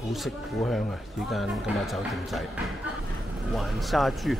古色古香啊！呢間咁嘅酒店仔，環沙豬。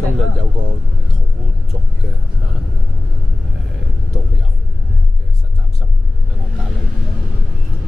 今日有個土族嘅啊誒導遊嘅實習生喺我隔離，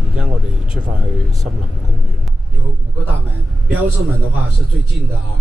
而家我哋出发去森林公园。有五个大门，标志门的话是最近的啊，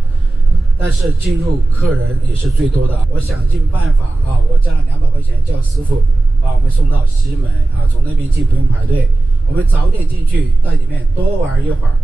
但是进入客人也是最多的。我想尽办法啊，我加了两百块钱叫师傅把我们送到西门啊，从那边进不用排队，我们早点进去，在里面多玩一会儿。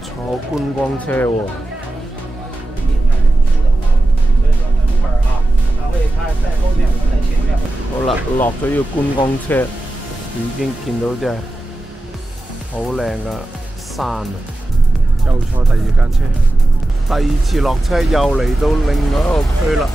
坐观光车喎、所好啦，落咗呢個觀光車，已經見到隻好靚嘅山啊！又坐第二間車，第二次落車又嚟到另外一個區啦。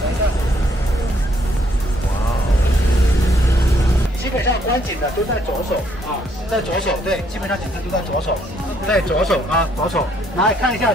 基本上觀景的都在左手啊，在左手，对，基本上景色都在左手，在左手啊，左手。来看一下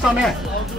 上面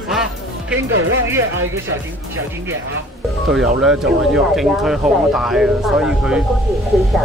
啊，天狗望月啊，一個小景小景點啊。導遊咧就話呢個景區好大啊，所以佢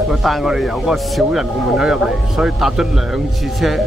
佢帶我哋由嗰個小人嘅門口入嚟，所以搭咗兩次車，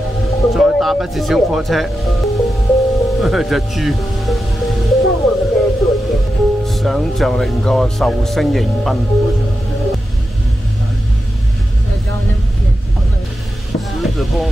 再搭一次小火車，只豬。想像力唔夠啊，壽星迎賓。狮子峰。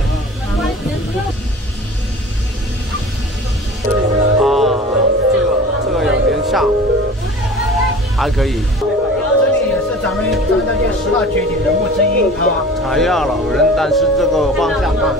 还可以。这里也是咱们张家界十大绝景人物之一啊。係啊，老人，但是這個方向看，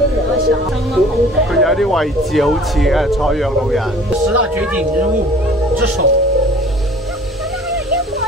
佢有啲位置好似誒蔡約老人。十大絕景人物之首，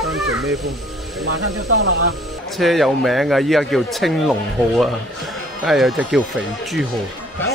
跟住咩峰？馬上就到了啊！車有名啊，依家叫青龍號啊，啊有隻叫肥豬號。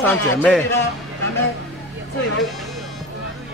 三姐妹咱們自由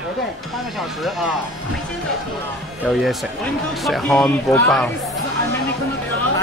活動半個小時啊。有嘢食，食漢堡包，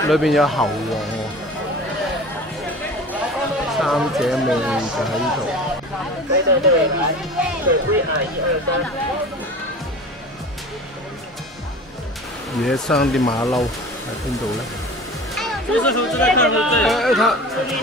裏邊有猴王喎。三姐妹就喺呢度。野生啲馬騮喺邊度咧？哎哎，它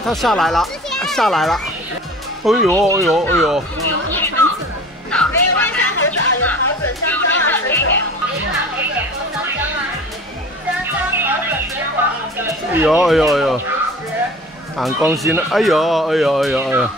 它下來了，下來了！哎呦哎呦哎呦！哎呦哎呦哎呦！行光線啦！哎呦哎呦哎呦哎呦！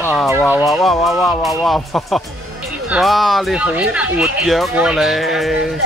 哇哇哇哇哇哇哇哇哇！哇，你好活躍喎你！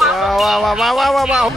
哇哇哇哇哇哇哇！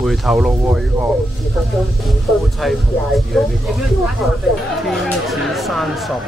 回头路喎呢个夫妻同志啊呢个天子山索道，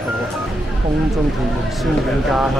空中見完仙境家乡，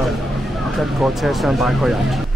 一个车厢八个人。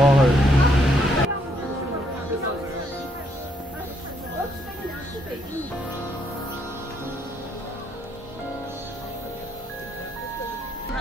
哦，落咗去。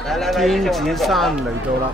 來來來，天子山嚟到啦，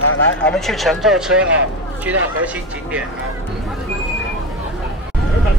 啊，来，我们去乘坐車啊，去到核心景點啊。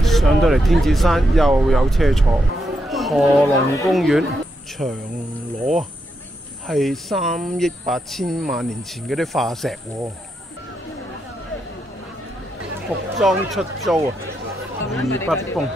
上到嚟天子山又有車坐。賀龍公園長螺系，三億八千萬年前嗰啲化石喎、服裝出租啊，二北風。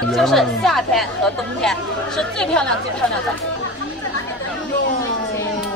就是夏天和冬天是最漂亮、最漂亮的。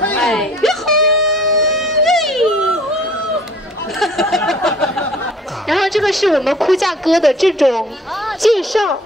哎，然后这个是我们哭嫁哥的这种介绍。好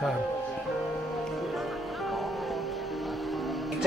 看。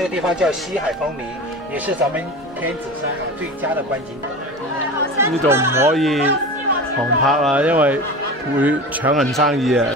这个地方叫西海风鸣，也是咱们天子山啊最佳的观景点。呢度唔可以航拍啊，因為會搶人生意啊！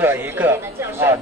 的一个啊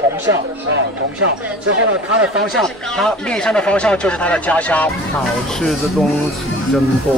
铜像啊铜像，之后呢，它的方向，它面向的方向就是它的家乡。好吃的東西真多，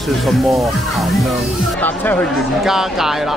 吃什麼好呢？搭車去袁家界啦。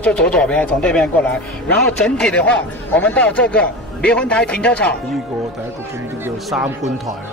就走左边，从这边过来，然後整體的話，我们到這個滅魂台停車場。呢個第一個景点叫三觀台啊，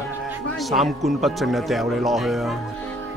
三觀不正就掉你落去啊！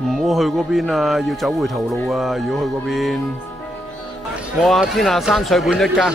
唔好去嗰邊啊，要走回頭路啊！如果去嗰邊，我啊天下山水本一家，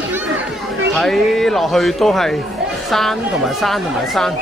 睇落去都係山同埋山同埋山，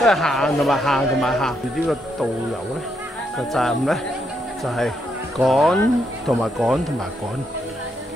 都係行同埋行同埋行。而呢個導遊咧個責任咧就係趕同埋趕同埋趕，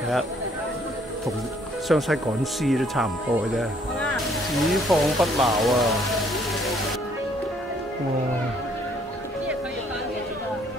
其實同湘西趕屍都差唔多嘅啫。只放不鬧啊！哇！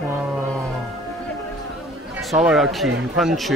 哇！所謂嘅乾坤柱，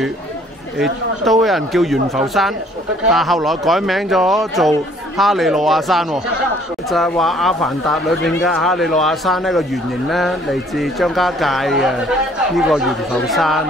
亦都有人叫懸浮山，但後來改名咗做哈利路亞山喎。就係話《阿凡達》裏邊嘅哈利路亞山呢個原型呢，嚟自張家界嘅呢個懸浮山，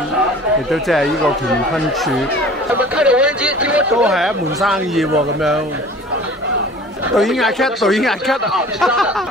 亦都即係呢個乾坤柱，都係一門生意喎咁樣。導演嗌 cut，導演嗌 cut，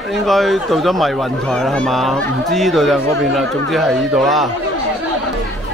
應該到咗迷雲台啦，係嘛？唔知呢度就嗰邊啦，總之係呢度啦。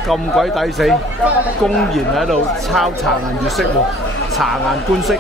咁鬼抵死，公然喺度抄茶顏悦色喎，茶顏官色。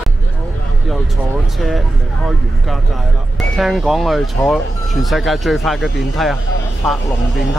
又坐車離開袁家界啦。聽講我哋坐全世界最快嘅電梯啊，白龍電梯。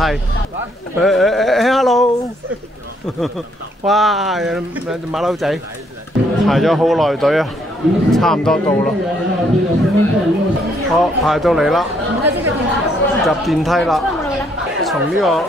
誒誒誒，hello！哇，有隻馬騮仔排咗好耐隊啊！差唔多到啦，好排到嚟啦，入電梯啦，從呢個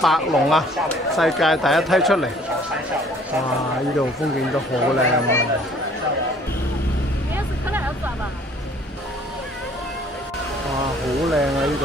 白龍啊世界第一梯出嚟，哇！呢度風景都好靚啊！哇，好靚啊！呢度，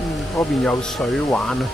嗯，嗰邊有水玩啊！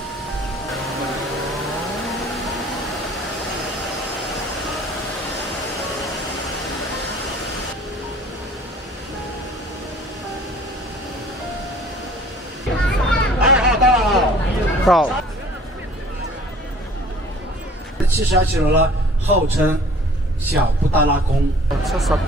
到七十二骑楼呢，号稱小布达拉宮。七十二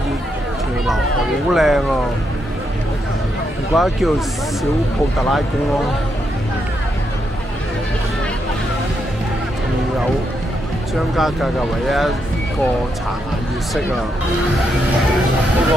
騎樓好靓啊！唔怪叫小布达拉宫咯。仲有张家界嘅唯一一个茶顏悦色啊！嗰、个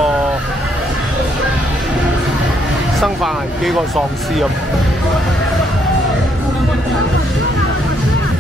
生化危機個喪屍咁。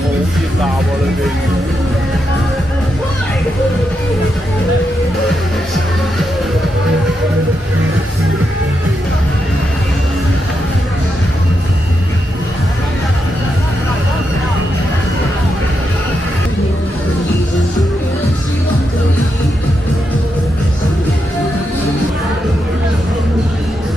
好熱鬧喎裏邊。七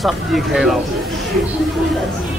十二騎樓。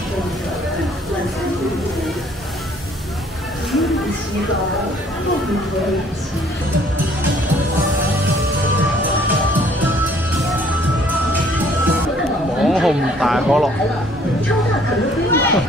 網紅大可樂。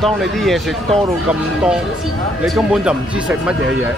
當你啲嘢食多到咁多，你根本就唔知食乜嘢嘢。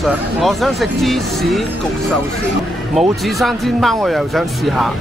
想我想食芝士焗壽司，拇指生煎包我又想試下，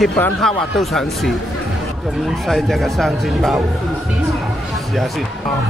鐵板烤滑都想試。咁細隻嘅生煎包，試下先。啊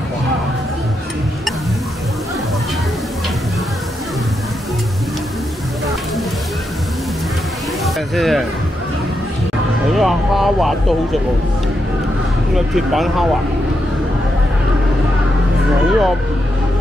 睇下先，呢個蝦滑都好食喎，呢個鐵板蝦滑，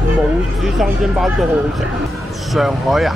拇指生煎包都好好食。上海啊，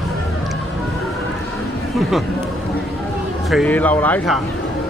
奇流奶茶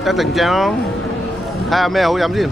一定正咯。睇下咩好饮先。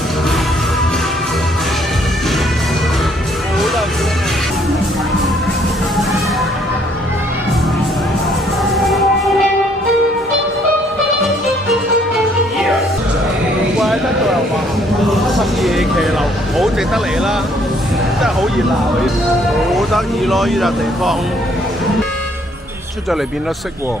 出咗嚟變得色喎。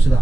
是的，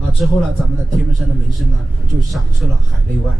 啊，之后呢，咱们的天门山的名声呢就响彻了海内外。